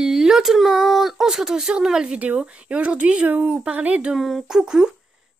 Hello tout le monde, on se retrouve sur une nouvelle vidéo et aujourd'hui je vais vous parler de mon coucou.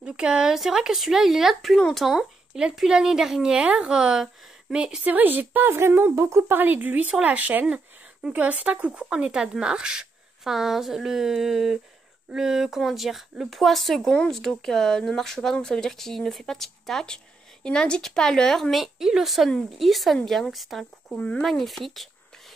Donc euh, c'est vrai que celui-là il est là depuis longtemps, il est là depuis l'année dernière, euh, mais c'est vrai que j'ai pas vraiment beaucoup parlé de lui sur la chaîne. Donc euh, c'est un coucou en état de marche, enfin le le comment dire, le poids seconde donc ne marche pas donc ça veut dire qu'il ne fait pas tic tac. Il n'indique pas l'heure mais il le sonne, il sonne bien donc c'est un coucou magnifique.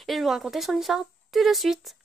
Et je vais vous raconter son histoire tout de suite.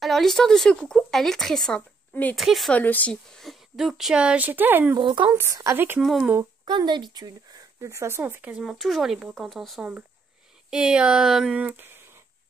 Alors l'histoire de ce coucou, elle est très simple, mais très folle aussi. Donc euh, j'étais à une brocante avec Momo, comme d'habitude. De toute façon, on fait quasiment toujours les brocantes ensemble. Et euh,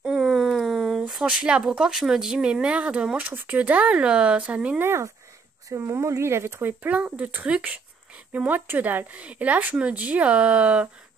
on franchit la brocante, je me dis, mais merde, moi je trouve que dalle, euh, ça m'énerve. Parce que Momo, lui, il avait trouvé plein de trucs, mais moi que dalle. Et là, je me dis,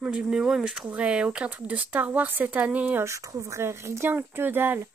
je me dis, mais ouais, mais je trouverais aucun truc de Star Wars cette année, euh, je trouverais rien que dalle.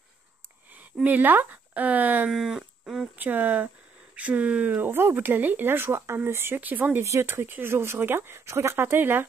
Mais là, euh, donc, euh, je, on va au bout de l'allée, et là, je vois un monsieur qui vend des vieux trucs. Je, je regarde, je regarde par terre, et là,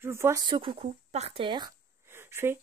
je vois ce coucou par terre. Je fais,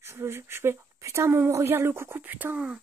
je, je, fais, putain, maman, regarde le coucou, putain.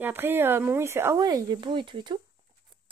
Et après, euh, maman, il fait, ah ouais, il est beau et tout et tout.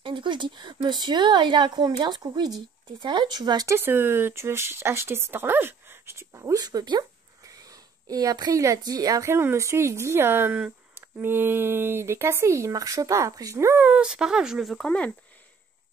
Et du coup, je dis, monsieur, il a combien ce coucou? Il dit, T'es sérieux Tu veux acheter ce, tu veux acheter cette horloge? Je dis bah oui, je veux bien. Et après il a dit, après le monsieur il dit, euh, mais il est cassé, il marche pas. Après je dis non, c'est pas grave, je le veux quand même.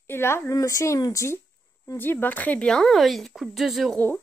Et là le monsieur il me dit, il me dit bah très bien, euh, il coûte 2 euros,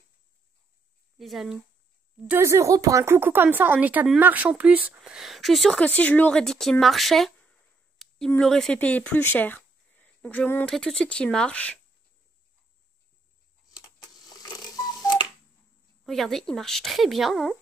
les amis. 2 euros pour un coucou comme ça en état de marche en plus. Je suis sûre que si je l'aurais dit qu'il marchait, il me l'aurait fait payer plus cher. Donc je vais vous montrer tout de suite qu'il marche. Regardez, il marche très bien. Hein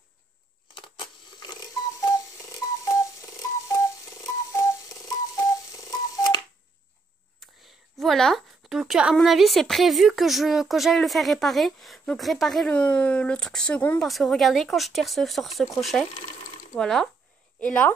voilà. Donc à mon avis c'est prévu que je j'aille le faire réparer. Donc réparer le, truc second parce que regardez quand je tire ce, sur ce crochet. Voilà. Et là,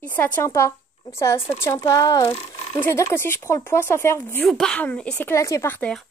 il ça tient pas. Donc ça ça tient pas. Euh. Donc ça veut dire que si je prends le poids ça va faire bam et s'éclater par terre.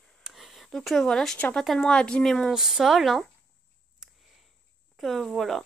Donc euh, voilà, je tiens pas tellement à abîmer mon sol. Hein. Que voilà.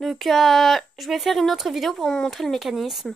Donc euh, je vais faire une autre vidéo pour vous montrer le mécanisme.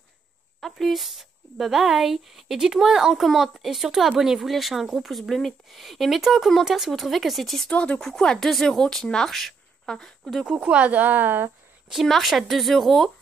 A plus. Bye bye. Et dites-moi en commentaire, et surtout abonnez-vous, lâchez un gros pouce bleu. Et mettez en commentaire si vous trouvez que cette histoire de coucou à 2 euros qui marche. Enfin, de coucou à, qui marche à 2 euros.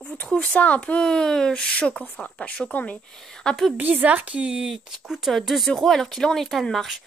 Euh, vous trouvez ça un peu choquant, enfin pas choquant, mais un peu bizarre qui, qui coûte 2 euros alors qu'il est en état de marche.